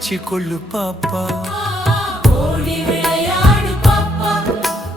மகிழ்ச்சி கொள்ளு பாப்பா. ஓடி விளையாடு பாப்பா.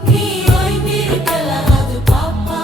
நீ ஓய்ந்திருக்கலாகாது பாப்பா.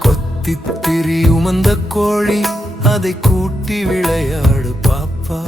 கொத்தித் திரியும் அந்த கோழி அதை கூட்டி விளையாடு பாப்பா.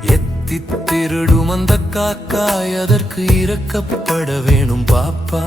எத்தித் திருடும் அந்த காக்காய் அதற்கு இறக்கப்பட வேணும் பாப்பா.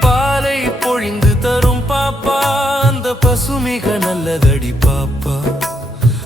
பாலை பொழிந்து தரும் பாப்பா. அந்த பசு மிக நல்லதடி பாப்பா.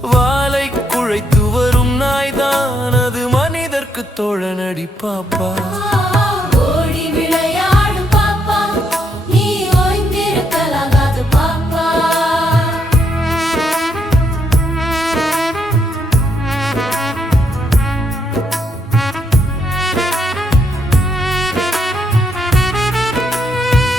வாலை குழைத்து வரும் நாய்தான். அது மனிதர்க்கு தோழனடி பாப்பா.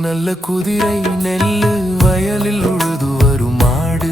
நல்ல குதிரை நெல்லு வயலில் உழுது வரும் மாடு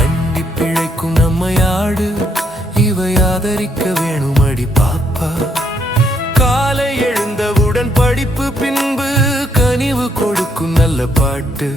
அண்டி பிழைக்கும் நம்மையாடு இவை ஆதரிக்க வேணும் அடி பாப்பா. காலை எழுந்தவுடன் படிப்பு பின்பு கனிவு கொடுக்கும் நல்ல பாட்டு.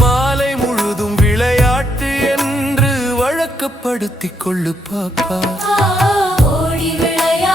மாலை முழுதும் விளையாட்டு என்று வழக்கப்படுத்திக் கொள்ளு பாப்பா. ஓடி விளையா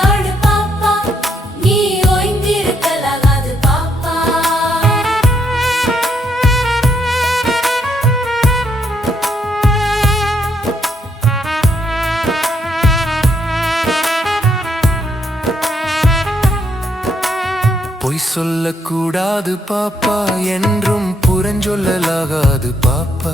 சொல்லக்கூடாது பாப்பா என்றும் புறஞ்சொல்லலாகாது பாப்பா.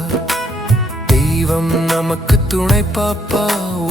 தெய்வம் நமக்கு துணை பாப்பா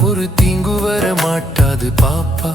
ஒரு தீங்கு வர மாட்டாது பாப்பா.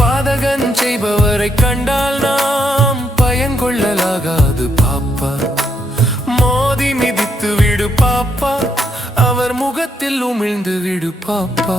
பாதகன் செய்பவரை கண்டால் நாம் பயங்கொள்ளலாகாது பாப்பா. மோதி மிதித்து விடு பாப்பா அவர் முகத்தில் உமிழ்ந்து விடு பாப்பா.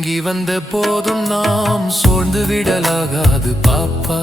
இறங்கி வந்த போதும் நாம் சோர்ந்து விடலாகாது பாப்பா.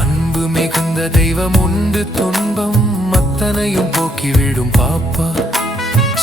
அன்பு மிகுந்த தெய்வம் உண்டு துன்பம் அத்தனையும் போக்கிவிடும் பாப்பா.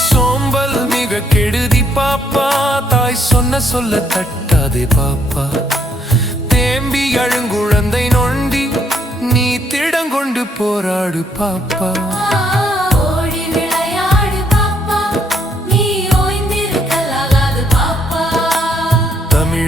சோம்பல் மிக கெடுதி பாப்பா தாய் சொன்ன சொல்ல தட்டாதே பாப்பா. தேம்பி அழுங்குழந்தை நொண்டி நீ திடங்கொண்டு போராடு பாப்பா.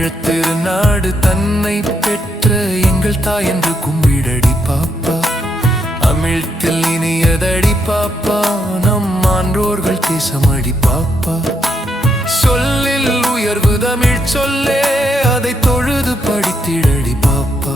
தமிழத் திருநாடு தன்னை பெற்ற எங்கள் தாய் என்று கும்பிடடி பாப்பா. அமிழ்த்தில் இனியதடி பாப்பா. நம் ஆன்றோர்கள் தேசமடி பாப்பா. சொல்லில் உயர்வு தமிழ் சொல்லே அதை தொழுது படித்திடடி பாப்பா.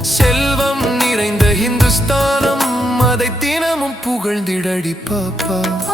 செல்வம் நிறைந்த ஹிந்துஸ்தானம் அதை தினமும் புகழ்ந்திடடி பாப்பா.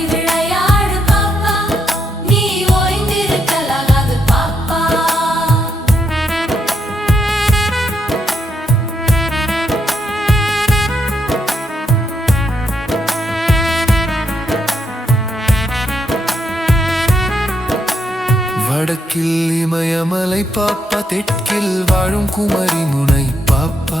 இமயமலை பாப்பா தெற்கில் வாழும் குமரி முனை பாப்பா.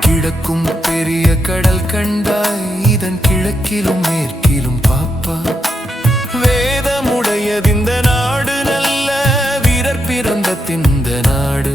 கிடக்கும் பெரிய கடல் கண்டாய் இதன் கிழக்கிலும் மேற்கிலும் பாப்பா. வேதமுடையதிந்த நாடு நல்ல வீரர் பிறந்த திந்த நாடு.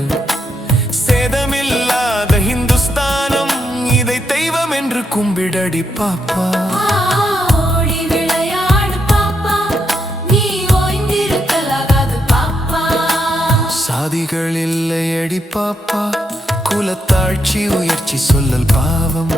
சேதமில்லாத இந்துஸ்தானம் இதை தெய்வம் என்று கும்பிடடி பாப்பா. குருக்கள் இல்லை அடி பாப்பா. குலத்தாட்சி உயர்ச்சி சொல்லல் பாவம்.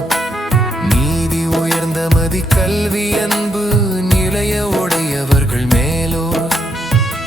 நீதி உயர்ந்த மதி கல்வி அன்பு. நிலைய உடையவர்கள் மேலோ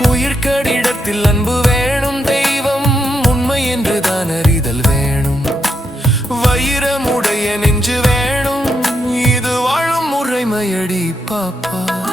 உயிர்கடிடத்தில் அன்பு வேணும் தெய்வம். உண்மை என்று தான் அறிதல் வேணும். வைரமுடைய நெஞ்சு வேணும். இது வாழும் முறைமையடி பாப்பா.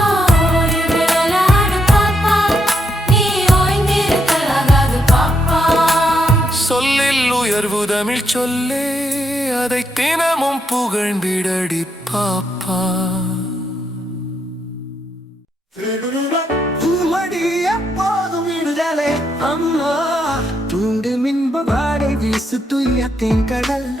இதயத்தின் கடல்.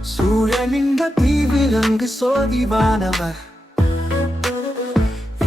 சூழலிந்த தீவிரங்கு சோதிவானவர்.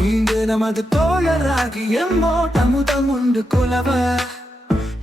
இங்கு நமது தோழராகிய மோட்டமுதம் உண்டு குலவர்.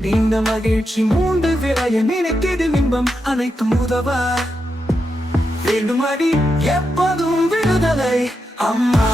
நீண்ட மகிழ்ச்சி மூன்று விரைய நினைத்திடு இன்பம் அனைத்தும் உதவர். விடுமடி எப்போதும் விடுதலை அம்மா.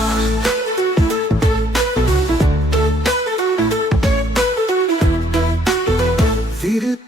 திரு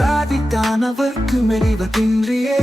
ராதித்தானவர்க்கு மெலிவதின்றியே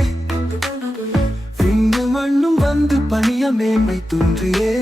விண்ணும் மண்ணும் வந்து பணிய மேன்மை துன்றியே.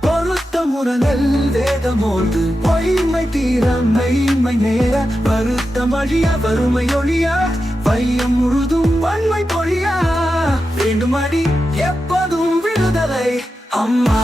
பொருத்த முரணல் வேதமோர்ந்து பொய்மை தீர மெய்மை நேர வருத்த மழிய வறுமை ஒழிய பையம் முழுதும் வன்மை பொழியா. வேண்டும் அடி எப்போதும் விடுதலை அம்மா.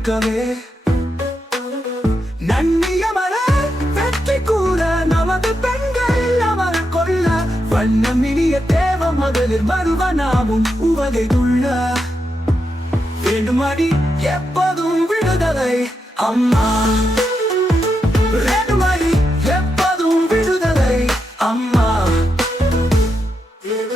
பார்க்கவே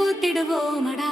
பூத்திடுவோமடா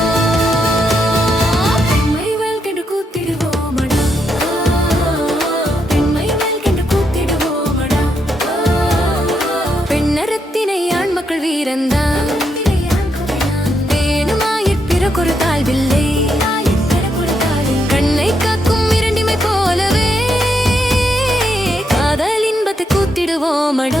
ஓமட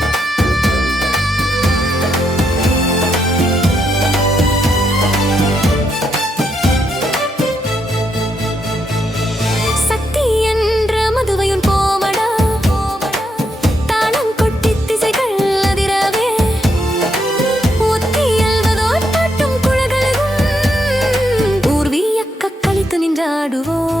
கொண்டாடுவோம்.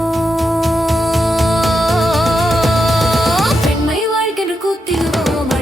பெண்மை வாழ்க்கென்று கூத்திடுவோம்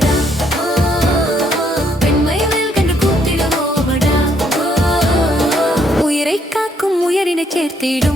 பெண்மை வேல்கென்று கூத்திடுவோம் உயிரை காக்கும் உயரினை சேர்த்திடும்.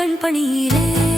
கண் பணியிலே.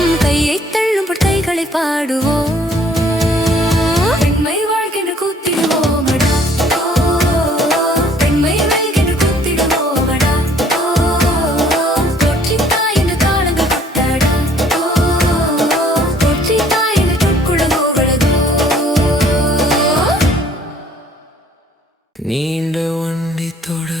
நீண்ட ஒன்றி தொட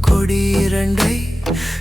கொடி இரண்டை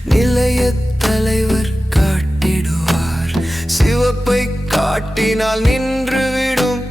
நிலைய தலைவர் காட்டிடுவார். சிவப்பை காட்டினால் நின்றுவிடும்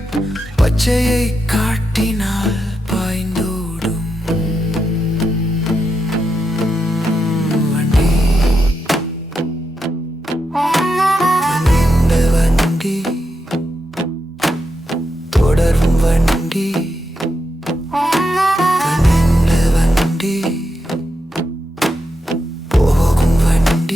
பச்சையை காட்டி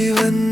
喜欢。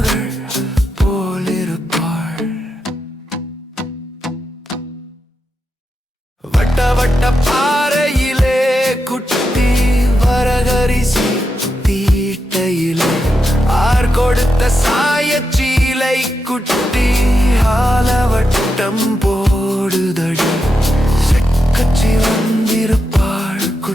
lover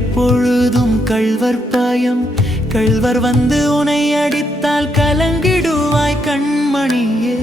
எப்பொழுதும் கள்வர் பயம் கள்வர் வந்து உனை அடித்தால் கலங்கிடுவாய் கண்மணியே.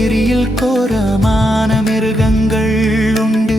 கிரியில் கோரமான மிருகங்கள் உண்டு.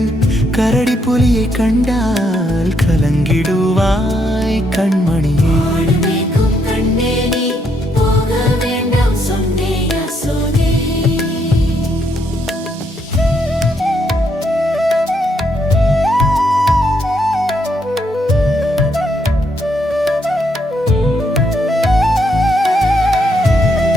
கரடி புலியை கண்டால் கலங்கிடுவார்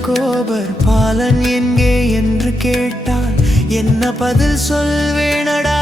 கோபர் பாலன் எங்கே என்று கேட்டால் என்ன பதில் சொல்வேனடா?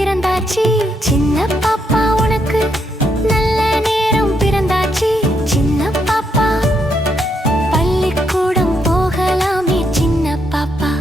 பிறந்தாச்சு. சின்ன பாப்பா உனக்கு நல்ல நேரம் பிறந்தாச்சு. சின்ன பாப்பா பள்ளிக்கூடம் போகலாமே சின்ன பாப்பா.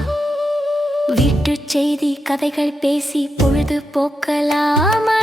வீட்டு செய்தி கதைகள் பேசி பொழுது போக்கலாமா